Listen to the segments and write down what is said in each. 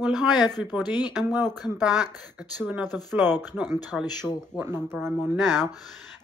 Well, hi everybody and welcome back to another vlog. Not entirely sure what number I'm on now.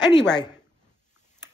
Anyway,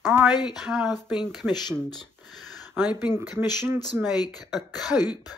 I have been commissioned. I've been commissioned to make a cope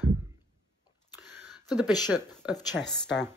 for the Bishop of Chester.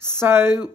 So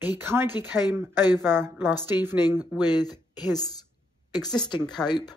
he kindly came over last evening with his existing cope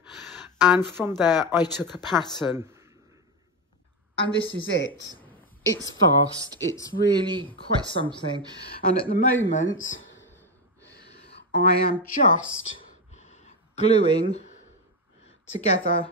and from there I took a pattern and this is it. It's fast. It's really quite something. And at the moment, I am just gluing together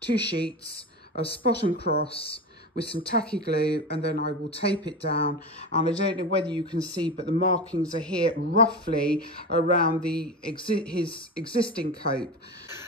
two sheets of spot and cross with some tacky glue and then I will tape it down and I don't know whether you can see but the markings are here roughly around the exi his existing cope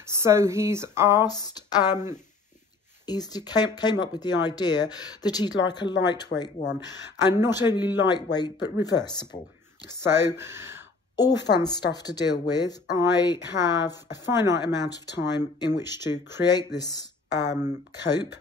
so he's asked um, he's came, came up with the idea that he'd like a lightweight one and not only lightweight but reversible. So all fun stuff to deal with. I have a finite amount of time in which to create this um, cope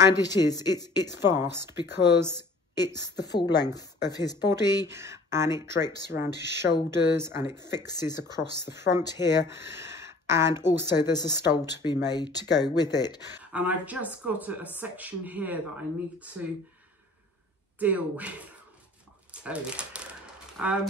and it is it's it's vast because it's the full length of his body and it drapes around his shoulders and it fixes across the front here and also there's a stole to be made to go with it. And I've just got a, a section here that I need to deal with. You. Um,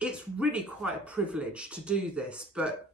it's really quite a privilege to do this, but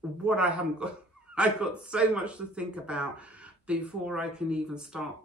what I haven't got, I've got so much to think about before I can even start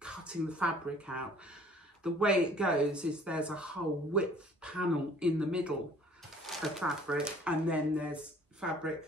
cutting the fabric out. The way it goes is there's a whole width panel in the middle of fabric and then there's fabric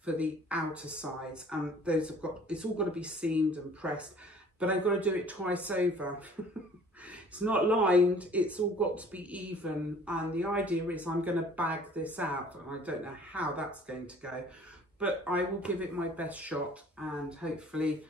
for the outer sides and those have got it's all got to be seamed and pressed but I've got to do it twice over. It's not lined it's all got to be even and the idea is I'm going to bag this out and I don't know how that's going to go but I will give it my best shot and hopefully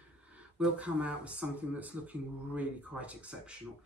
we'll come out with something that's looking really quite exceptional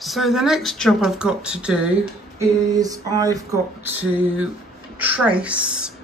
So the next job I've got to do is I've got to trace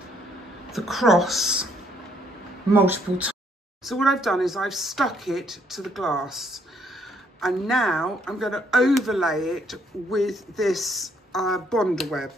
the cross multiple times. So what I've done is I've stuck it to the glass and now I'm going to overlay it with this uh, Bondaweb.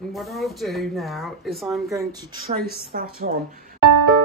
And what I'll do now is I'm going to trace that on.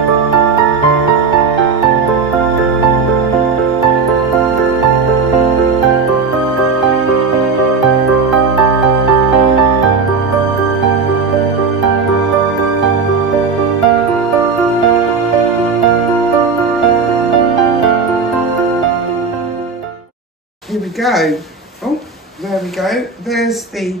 Go. Oh, there we go. There's the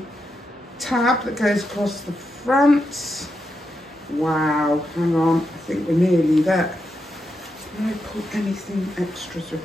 tab that goes across the front. Wow, hang on, I think we're nearly there. Can I put anything extra through?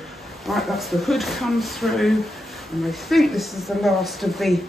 Right, that's the hood comes through. And I think this is the last of the...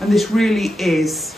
And this really is,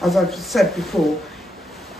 as I've said before,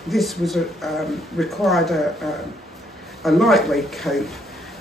this was a, um, required a, a, a lightweight cope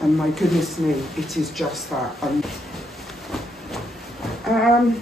And my goodness me, it is just that. Um, um,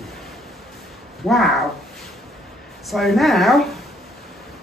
wow. So now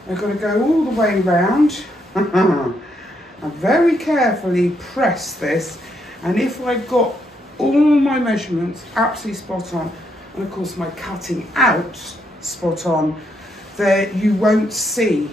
I've got to go all the way round and very carefully press this. And if I got all my measurements absolutely spot on, and of course my cutting out spot on, there you won't see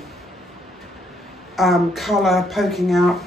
um, colour poking out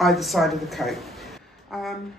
either side of the cope. Um,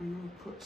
I'll put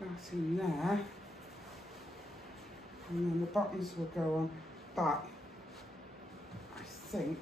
that in there. And then the buttons will go on. But I think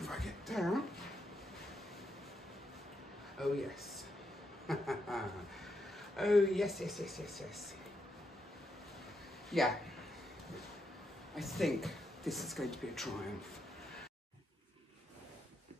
if I get down. Oh yes. Oh yes yes yes yes yes. Yeah. I think this is going to be a triumph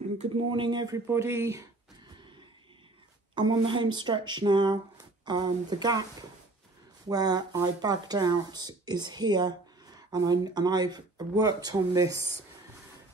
and good morning everybody I'm on the home stretch now um, the gap where I bagged out is here and, I, and I've worked on this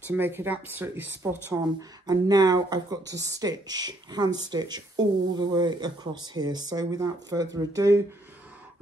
to make it absolutely spot on and now I've got to stitch, hand stitch all the way across here. So without further ado,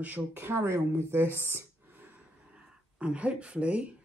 I shall carry on with this and hopefully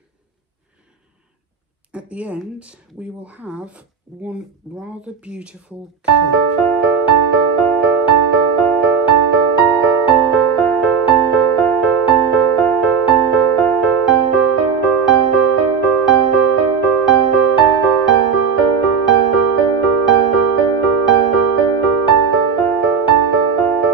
at the end we will have one rather beautiful cope.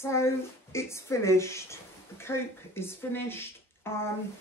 So it's finished. The cope is finished. Um,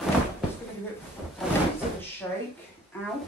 I'm just going to give it a shake out.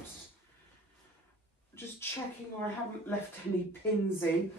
Just checking I haven't left any pins in.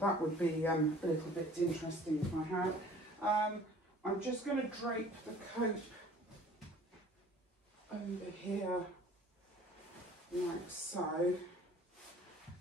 That would be um, a little bit interesting if I had. Um, I'm just going to drape the cope over here like so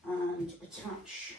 and attach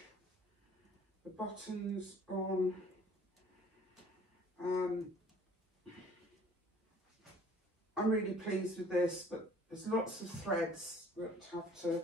the buttons on. Um, I'm really pleased with this, but there's lots of threads that have to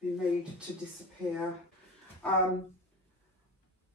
be made to disappear. Um,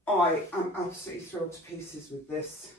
I am absolutely thrilled to pieces with this.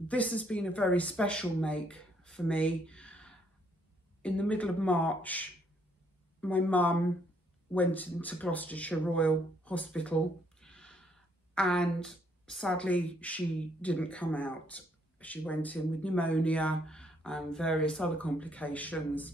This has been a very special make for me. In the middle of March, my mum went into Gloucestershire Royal Hospital and sadly she didn't come out. She went in with pneumonia and various other complications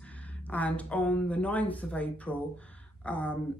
and on the 9th of April um,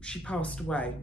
she passed away.